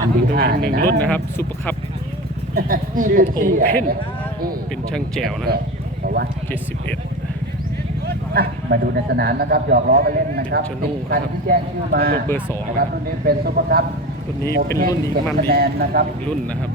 อันที่ดูห้าอีกหนึ่งรุ่นนะครับซุปเปอร์คัพนี่คือโอเพ่นเป็นช่างแจ๋วนะครับแต่ว่าเจ็ดสิบเอ็ดอะมาดูในสนามนะครับหยอกล้อกันเล่นนะครับเป็นชโน่สิบคันที่แจ้งชื่อมารุ่นเบอร์สองนะครับรุ่นนี้เป็นซุปเปอร์คัพรุ่นนี้เป็นรุ่นอีกมันเก็บอีคะกแนนนะครับอีกรุ่นนะครับ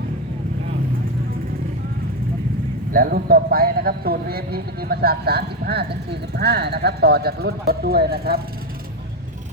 และรุ่นต่อไปนะครับสูตร VIP กิติมศักดิ์35ถึง45 นะครับ ต่อจากรุ่นรถด้วยนะครับ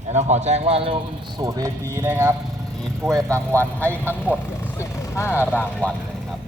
และเราขอแจ้งว่าเรื่องสูตรเวทีนะครับ มีถ้วยรางวัลให้ทั้งหมด 15 รางวัลเลยครับ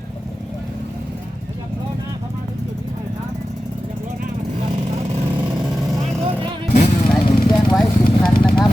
นายแจ้งไว้ 10 คันนะครับ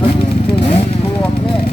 รุ่นที่สี่ทัวร์เพศ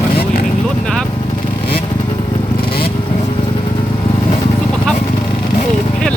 มาดูอีกหนึ่งรุ่นนะครับซุปเปอร์คัพโอเพ่น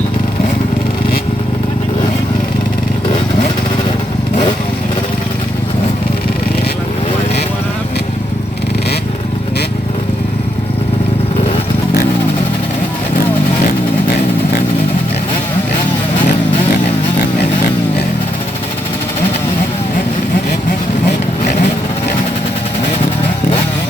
กำลังปล่อยตัวนะครับ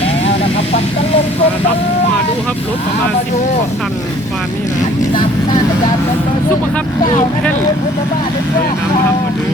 แล้วนะครับปัดตลบก มา ด ครับมาดูครับรถประมาณสิบคันประมาณนี้นะครับนำหน้าประซุปเปอร์คัพโอเพ่นพุทธบ้าด้วยนะครับมาดู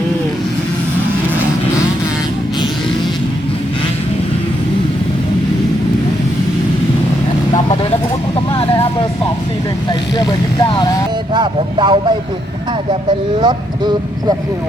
นำมาโดยนัทวุฒิพุทธมาศนะครับเบอร์241ใส่เสื้อเบอร์29นะครับถ้าผมเดาไม่ผิดน่าจะเป็นรถทีเชียร์คิว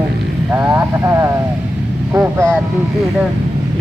อ่าคู่แฝดที่ที่หนึ่ง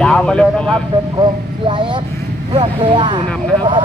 ยาวไปเลยนะครับเป็นโครง CIF เพื่อเคลียร์ผู้นำนะครับ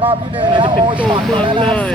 รอบที่หนึ่งน่าจะเป็นตัวเมืองเลย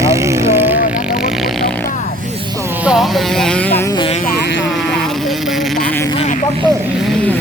เอาดีเลยนัทวุฒิพุทธบ้าทสองสองหนึ่งสามหนึ่งสามห้าสามหนึ่งสามห้าบ็อกเกอร์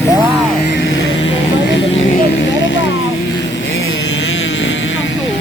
แล้วไม่ได้เป็นเสียหรือเปล่า เข้าสู่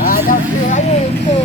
อ่าเจ้าเสืออีกสิ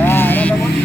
อ่านัทวุฒิ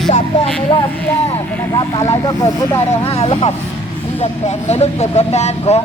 ลำดับแรกในรอบที่แรกนะครับ อะไรก็เกิดขึ้นได้ในห้ารอบที่จะแข่งในรุ่นเก็บคะแนนของ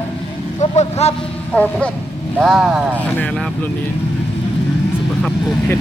ซุปเปอร์คัพโอเพ่นอ่าคะแนนนะครับรุ่นนี้ซุปเปอร์คัพโอเพ่น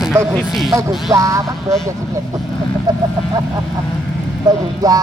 สนาไม่มถึที่งสี่ไม่ถึงยามั้งเบอร์เจ็ดสิบเอ็ดไม่ถึงยา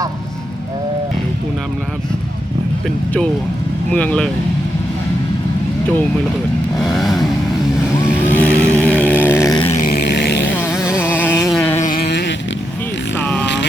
เออดูผู้นำนะครับ เป็นโจเมืองเลย โจเมืองระเบิดที่สาม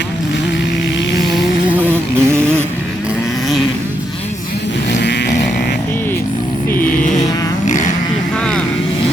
ที่สี่ที่ห้า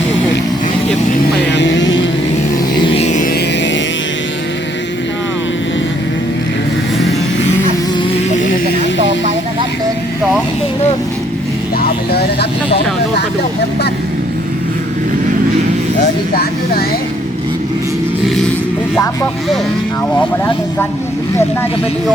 ที่หกที่เจ็ดที่แปดเก้า อันนี้เป็นสนามต่อ ไปนะครับเป็นสองที่รุ่นดาวไปเลยนะครับที่สองเป็นสามเจ้าแคมปัสเออที่สามอยู่ไหนที่สามบ็อกเกอร์เอาออกมาแล้วหนึ่งคันที่สิบเอ็ดน่าจะเป็นดีโอ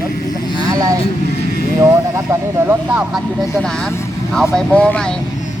รถมีปัญหาอะไรดีโอนะครับ ตอนนี้เหลือรถเก้าคันอยู่ในสนาม เอาไปโบใหม่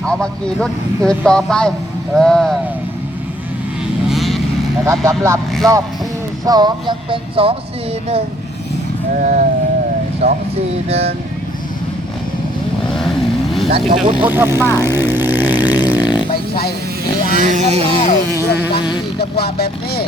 เอามาขี่รุ่นอื่นต่อไป เออนะครับสำหรับรอบที่สองยังเป็นสองสี่หนึ่งเออ สองสี่หนึ่งนันทวุฒิพุทธมาศไม่ใช่เออาร์กันแล้วเครื่องจักรที่จังหวะแบบนี้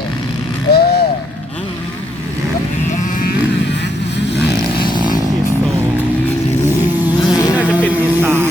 เออที่สองนี่น่าจะเป็นที่สาม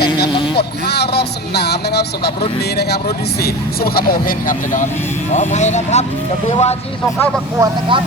นะครับแข่งกัน5รอบสนามนะครับสำหรับรุ่นนี้นะครับ รุ่นที่ 4ซูเปอร์คัพโอเพนครับเจนอนขออภัยนะครับจะมีวาซีส่งเข้าประกวดนะครับ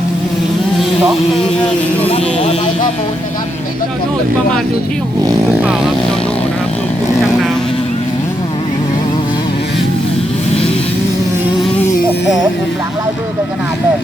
สองปีหนึ่งนะครับขออภัยข้อมูลนะครับเป็นรถเจ้าแข่งโน่ประมาณอยู่ที่หกหรือเปล่าครับเจ้าโน่นะครับรวมคุณช่างน้โอ้โหปุ่มหลังไล่ด้วยกันขนาดเลย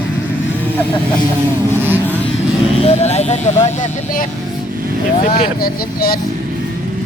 เกิดอะไรขึ้นกับเบอร์เจ็ดสิบเอ็ดำเจ็ดสิบเอ็ดเจ็ดสิบเอ็ด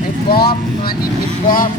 ผิดฟอร์มวันนี้ผิดฟอร์ม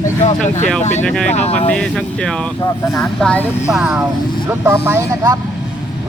ไม่ชอบช่างแจวเป็นยังไงครับวันนี้ช่างแจวชอบสนามทรายหรือเปล่ารุ่นต่อไปนะครับ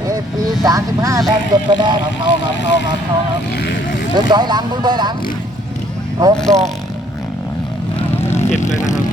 AP 35แต้มเก็บคะแนนเข้าครับเข้าครับเข้าครับดึงถอยหลังดึงถอยหลังโงโดกเจ็บเลยนะครับ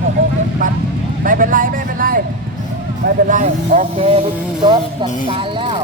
โอ้โหมันไม่เป็นไรไม่เป็นไร ไม่เป็นไร โอเคพี่โจ๊กจัดการแล้ว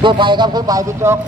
คู่ไปครับคู่ไปพี่โจ๊ก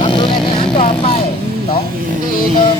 ครับดูในสนามต่อไปสองสี่หนึ่ง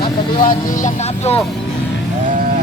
นับจะดูว่าจียังนับอยู่เอ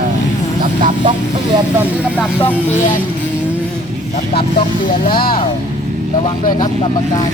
อลำดับต้องเปลี่ยนตอนนี้ลำดับต้องเปลี่ยนลำดับต้องเปลี่ยนแล้ว ระวังด้วยครับกรรมการ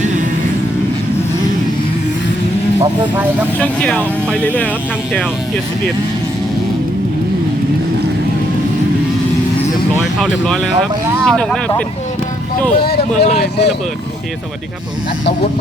ขอกู้ภัยครับช่างแจวไปเรื่อยๆครับช่างแจวเจ็ดสิบเอ็ดเรียบร้อยเข้าเรียบร้อยแล้วนะครับ ที่หนึ่งน่าเป็นโจ้เมืองเลยมือระเบิด โอเค สวัสดีครับผมนัทวุฒิ